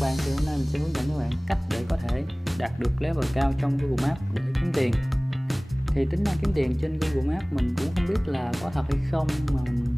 các bạn thì hôm nay mình sẽ hướng dẫn các bạn cách để có thể đạt được level cao trong Google Maps để kiếm tiền. Thì tính năng kiếm tiền trên Google Maps mình cũng không biết là có thật hay không, mà mình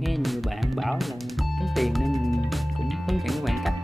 nghe nhiều bạn bảo là kiếm tiền nên mình cũng hướng dẫn các bạn cách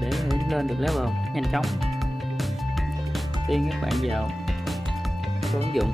để lên được level nhanh chóng. Tiên các bạn vào số ứng dụng.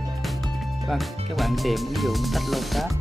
Và các bạn tìm ứng dụng tách Locast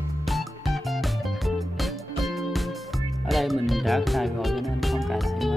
ở đây mình đã cài rồi cho nên không cài lại nữa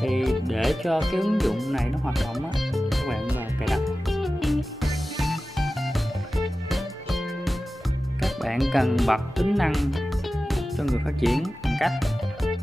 thì để cho cái ứng dụng này nó hoạt động á, các bạn vào cài đặt. Các bạn cần bật tính năng cho người phát triển bằng cách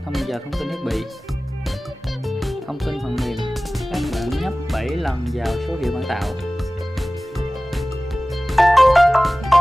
thông giờ thông tin thiết bị. Thông tin phần mềm, các bạn nhấp 7 lần vào số hiệu bản tạo.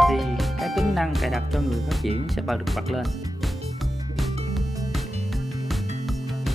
Thì cái tính năng cài đặt cho người phát triển sẽ bật được bật lên.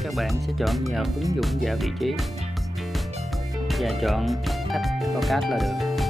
Các bạn sẽ chọn vào ứng dụng và vị trí và chọn khách podcast là được.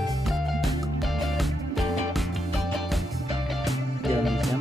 Giờ mình sẽ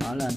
mở lên.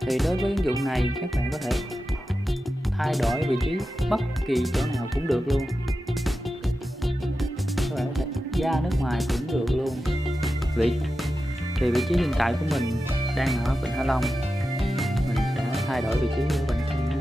Thì đối với ứng dụng này, các bạn có thể thay đổi vị trí bất kỳ chỗ nào cũng được luôn. Các bạn có thể ra nước ngoài cũng được luôn. Vị, thì vị trí hiện tại của mình đang ở Vịnh Hạ Long thay đổi vị trí của bạn thân. nhé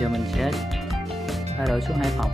giờ mình sẽ thay đổi xuống hai phòng.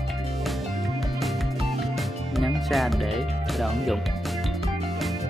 Nhấn xa để khởi động ứng dụng.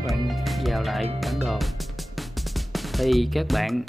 Bạn vào lại bản đồ. Thì các bạn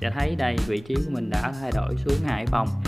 sẽ thấy đây, vị trí của mình đã thay đổi xuống hai phòng.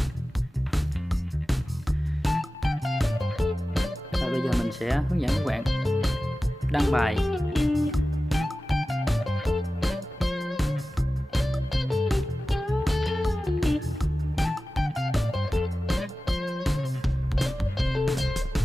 Và bây giờ mình sẽ hướng dẫn các bạn đăng bài.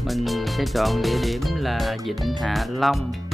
Mình sẽ chọn địa điểm là Vịnh Hạ Long.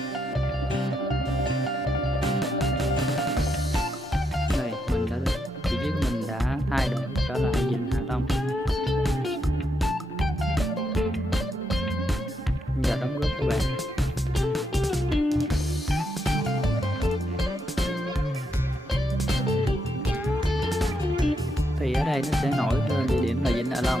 Thì ở đây nó sẽ nổi lên địa điểm là Vịnh Hạ Long.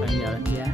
Bạn giờ đánh giá.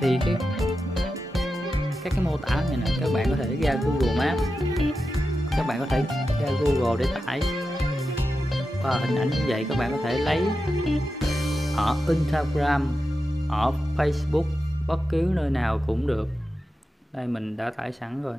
Thì cái, các cái mô tả này nè, các bạn có thể ra Google Maps. Các bạn có thể ra Google để tải và hình ảnh như vậy. Các bạn có thể lấy ở Instagram, ở Facebook, bất cứ nơi nào cũng được. Đây mình đã tải sẵn rồi.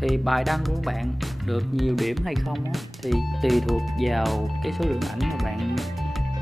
Thì bài đăng của bạn được nhiều điểm hay không á, thì tùy thuộc vào cái số lượng ảnh mà bạn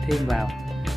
thêm vào.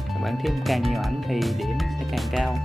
Các bạn thêm càng nhiều ảnh thì điểm sẽ càng cao.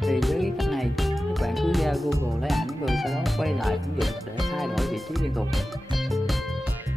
Thì với cái cách này các bạn cứ ra Google lấy ảnh rồi sau đó quay lại ứng dụng để thay đổi vị trí liên tục.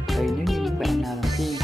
Thì nếu như các bạn nào làm chuyên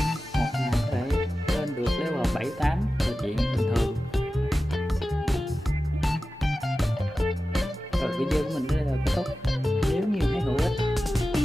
rồi video của mình đây là kết thúc. Nếu như thấy hữu ích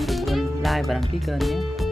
đừng quên like và đăng ký kênh nhé.